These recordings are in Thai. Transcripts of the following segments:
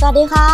สวัสดีค่ะ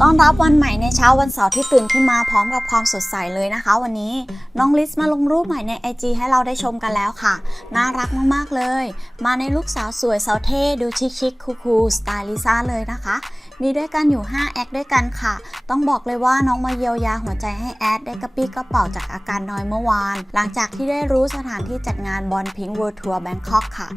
ต้อนรับวันใหม่ในเช้าวันเสาร์ที่ตื่นขึ้นมาพร้อมกับความสดใสเลยนะคะ วันนี้น้องลิสมาลงรูปใหม่ใน IG ให้เราได้ชมกันแล้วค่ะ น่ารักมากๆเลย มาในลูกสาวสวยสาวเท่ดูชิคชิคคูคูสไตล์ลิซ่าเลยนะคะมีด้วยกันอยู่ 5 แอคด้วยกันค่ะ ต้องบอกเลยว่าน้องมาเยียวยาหัวใจให้แอดได้กระปี้กระเป๋าจากอาการน้อยเมื่อวาน หลังจากที่ได้รู้สถานที่จัดงานบอลพิง k ์ World Tour Bangkok ค่ะ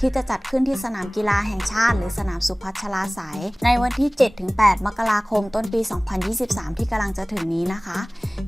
ที่จะจัดขึ้นที่สนามกีฬาแห่งชาติ หรือสนามสุพัชลาสายในวันที่7-8 มกราคมต้นปี 2023 ที่กำลังจะถึงนี้นะคะ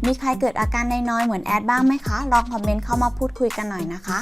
มีใครเกิดอาการน้อยๆเหมือนแอดบ้างไหมคะ ลองคอมเมนต์เข้ามาพูดคุยกันหน่อยนะคะ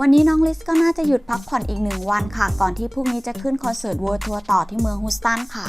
วันนี้น้องลิสก็น่าจะหยุดพักผ่อนอีกหนึ่งวันค่ะ ก่อนที่พรุ่งนี้จะขึ้นคอนเสิร์ต World Tour ต่อที่เมืองฮูสตันค่ะ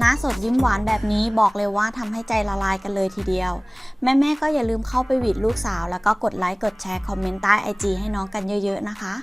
น้าสดยิ้มหวานแบบนี้บอกเลยว่าทำให้ใจละลายกันเลยทีเดียว แม่ๆก็อย่าลืมเข้าไปหวีดลูกสาว แล้วก็กดไลค์กดแชร์คอมเมนต์ใต้ไอจีให้น้องกันเยอะ ๆ นะคะ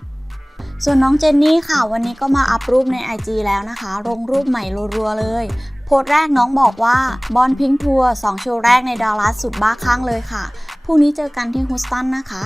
ส่วนน้องเจนนี่ค่ะ วันนี้ก็มาอัพรูปใน IG แล้วนะคะ ลงรูปใหม่รัวๆเลย โพสต์แรกน้องบอกว่าบอลพิงทัวร์2โชว์แรกในดัลลัสสุดบ้าคลั่งเลยค่ะพรุ่งนี้เจอกันที่ฮูสตันนะคะ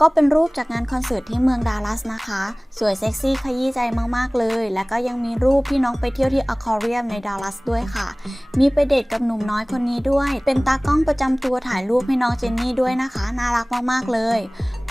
ก็เป็นรูปจากงานคอนเสิร์ตที่เมืองดัลลัสนะคะ สวยเซ็กซี่ขยี้ใจมากๆเลย แล้วก็ยังมีรูปที่น้องไปเที่ยวที่อควาเรียมในดัลลัสด้วยค่ะ มีไปเดทกับหนุ่มน้อยคนนี้ด้วย เป็นตากล้องประจำตัวถ่ายรูปให้น้องเจนนี่ด้วยนะคะ น่ารักมากๆเลย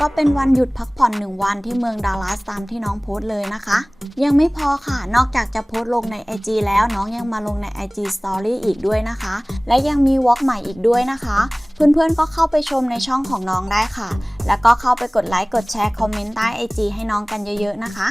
ก็เป็นวันหยุดพักผ่อนหนึ่งวันที่เมืองดัลลัสตามที่น้องโพสต์เลยนะคะ ยังไม่พอค่ะนอกจากจะโพสต์ลงใน IG แล้วน้องยังมาลงใน IG Story อีกด้วยนะคะ และยังมีวอล์กใหม่อีกด้วยนะคะ เพื่อนๆก็เข้าไปชมในช่องของน้องได้ค่ะ แล้วก็เข้าไปกดไลค์กดแชร์คอมเมนต์ใต้ IG ให้น้องกันเยอะๆนะคะ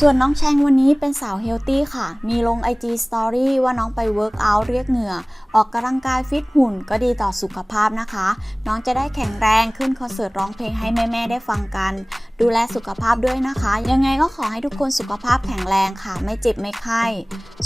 ส่วนน้องแชงวันนี้เป็นสาวเฮลตี้ค่ะ มีลง IG Story ว่าน้องไปเวิร์กอัเรียกเหงื่อ ออกกำลังกายฟิตหุ่นก็ดีต่อสุขภาพนะคะ น้องจะได้แข็งแรงขึ้นคอนเสิร์ตร้องเพลงให้แม่ ๆ ได้ฟังกัน ดูแลสุขภาพด้วยนะคะ ยังไงก็ขอให้ทุกคนสุขภาพแข็งแรงค่ะ ไม่เจ็บไม่ไข้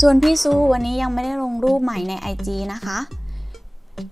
ส่วนพี่ซูวันนี้ยังไม่ได้ลงรูปใหม่ใน IG นะคะ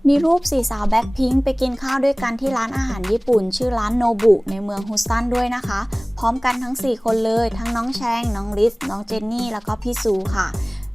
มีรูปสี่สาวแบ็คพิงค์ไปกินข้าวด้วยกันที่ร้านอาหารญี่ปุ่น ชื่อร้านโนบุในเมืองฮูสตันด้วยนะคะ พร้อมกันทั้ง 4 คนเลย ทั้งน้องแชง น้องลิส น้องเจนนี่ แล้วก็พี่ซูค่ะ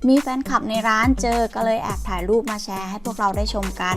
มีแฟนคลับในร้านเจอก็เลยแอบถ่ายรูปมาแชร์ให้พวกเราได้ชมกัน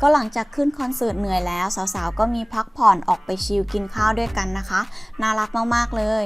ก็หลังจากขึ้นคอนเสิร์ตเหนื่อยแล้ว สาวๆ ก็มีพักผ่อนออกไปชิลกินข้าวด้วยกันนะคะ น่ารักมากๆเลย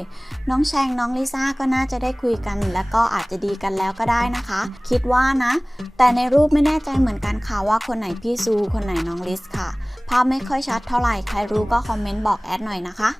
น้องแชงน้องลิซ่าก็น่าจะได้คุยกัน และก็อาจจะดีกันแล้วก็ได้นะคะ คิดว่านะ แต่ในรูปไม่แน่ใจเหมือนกันค่ะว่าคนไหนพี่ซู คนไหนน้องลิสค่ะ ภาพไม่ค่อยชัดเท่าไหร่ใครรู้ก็คอมเมนต์บอกแอดหน่อยนะคะ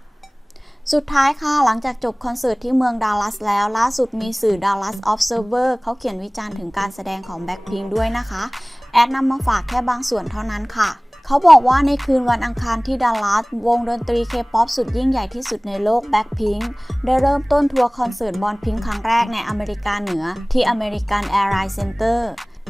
สุดท้ายค่ะ หลังจากจบคอนเสิร์ตที่เมืองดัลลัสแล้ว ล่าสุดมีสื่อ Dallas Observer เขาเขียนวิจารณ์ถึงการแสดงของ Blackpink ด้วยนะคะ แอดนำมาฝากแค่บางส่วนเท่านั้นค่ะเขาบอกว่าในคืนวันอังคารที่ดัลลัสวงดนตรีเคป๊อปสุดยิ่งใหญ่ที่สุดในโลก Blackpink ได้เริ่มต้นทัวร์คอนเสิร์ตบอลพิงครั้งแรกในอเมริกาเหนือที่ American Airlines Center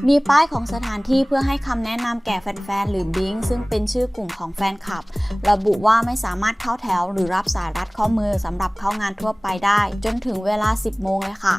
มีป้ายของสถานที่เพื่อให้คำแนะนำแก่แฟนๆ หรือบิงซึ่งเป็นชื่อกลุ่มของแฟนคลับ ระบุว่าไม่สามารถเข้าแถวหรือรับสายรัดข้อมือสำหรับเข้างานทั่วไปได้ จนถึงเวลา 10 โมงเลยค่ะ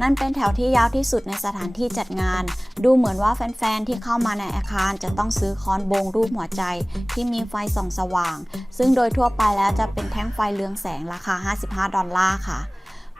นั่นเป็นแถวที่ยาวที่สุดในสถานที่จัดงาน ดูเหมือนว่าแฟนๆ ที่เข้ามาในอาคารจะต้องซื้อคอนบงรูปหัวใจ ที่มีไฟส่องสว่าง ซึ่งโดยทั่วไปแล้วจะเป็นแท่งไฟเรืองแสงราคา 55 ดอลลาร์ค่ะ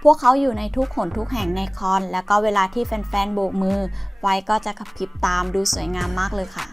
พวกเขาอยู่ในทุกหนทุกแห่งในคอน แล้วก็เวลาที่แฟนๆโบกมือ ไฟก็จะขับพริบตามดูสวยงามมากเลยค่ะ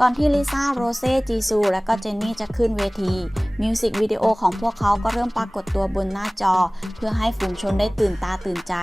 ก่อนที่ลิซ่า โรเซ่ จีซู และก็เจนนี่จะขึ้นเวทีมิวสิกวิดีโอของพวกเขาก็เริ่มปรากฏตัวบนหน้าจอ เพื่อให้ฝูงชนได้ตื่นตาตื่นใจ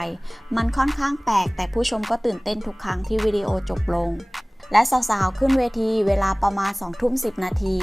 มันค่อนข้างแปลกแต่ผู้ชมก็ตื่นเต้นทุกครั้งที่วิดีโอจบลง และสาวๆ ขึ้นเวทีเวลาประมาณ2ทุ่ม10 นาที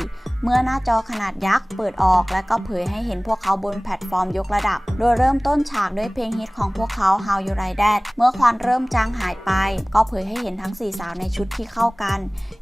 เมื่อหน้าจอขนาดยักษ์เปิดออกและก็เผยให้เห็นพวกเขาบนแพลตฟอร์มยกระดับ โดยเริ่มต้นฉากด้วยเพลงฮิตของพวกเขา How You Like That เมื่อควันเริ่มจางหายไป ก็เผยให้เห็นทั้ง 4 สาวในชุดที่เข้ากัน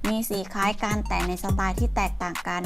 มีสีคล้ายกันแต่ในสไตล์ที่แตกต่างกัน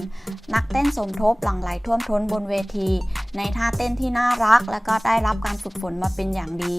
นักเต้นสมทบหลั่งไหลท่วมท้นบนเวที ในท่าเต้นที่น่ารัก และก็ได้รับการฝึกฝนมาเป็นอย่างดี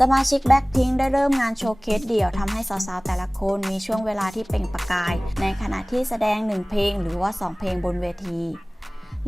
สมาชิกแบ็คพิงได้เริ่มงานโชว์เคสเดี่ยวทำให้สาวๆ แต่ละคนมีช่วงเวลาที่เปล่งประกาย ในขณะที่แสดง 1 เพลงหรือว่า 2 เพลงบนเวที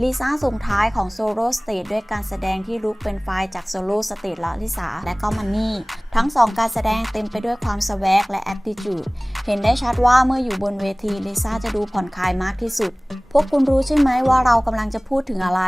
ลิซ่าส่งท้ายของโซโล่สเตจด้วยการแสดงที่ลุกเป็นไฟล์จากโซโล่สเตจละลิสาและก็มันนี่ ทั้งสองการแสดงเต็มไปด้วยความสแวกและแอ t ติจูดเห็นได้ชัดว่าเมื่ออยู่บนเวทีลิซ่าจะดูผ่อนคลายมากที่สุด พวกคุณรู้ใช่ไหมว่าเรากำลังจะพูดถึงอะไร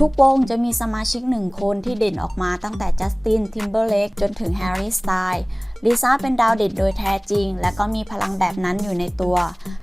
ทุกวงจะมีสมาชิกหนึ่งคนที่เด่นออกมาตั้งแต่จัสติน ทิมเบอร์เลกจนถึงแฮร์รี่ สไตล์ลิซ่าเป็นดาวเด่นโดยแท้จริง และก็มีพลังแบบนั้นอยู่ในตัว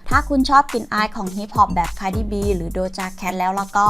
ถ้าคุณชอบกลิ่นอายของฮิปฮอปแบบคาร์ดิบีหรือโดจาแคทแล้วล้วก็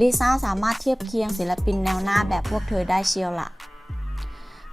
ลิซ่าสามารถเทียบเคียงศิลปินแนวหน้าแบบพวกเธอได้เชียวละ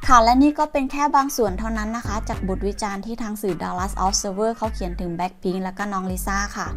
ค่ะและนี่ก็เป็นแค่บางส่วนเท่านั้นนะคะ จากบทวิจารณ์ที่ทางสื่อ Dallas Observer เขาเขียนถึงแบ็ p พิงและก็น้องลิซ่าค่ะ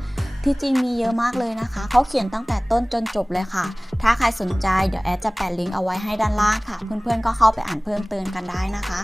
ที่จริงมีเยอะมากเลยนะคะ เขาเขียนตั้งแต่ต้นจนจบเลยค่ะ ถ้าใครสนใจเดี๋ยวแอดจะแปะลิงก์เอาไว้ให้ด้านล่างค่ะ เพื่อนๆก็เข้าไปอ่านเพิ่มเติมกันได้นะคะ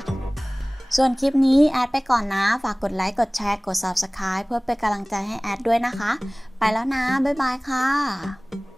ส่วนคลิปนี้แอดไปก่อนนะ ฝากกดไลค์ กดแชร์ กด Subscribe เพื่อเป็นกำลังใจให้แอดด้วยนะคะ ไปแล้วนะ บ๊ายบายค่ะ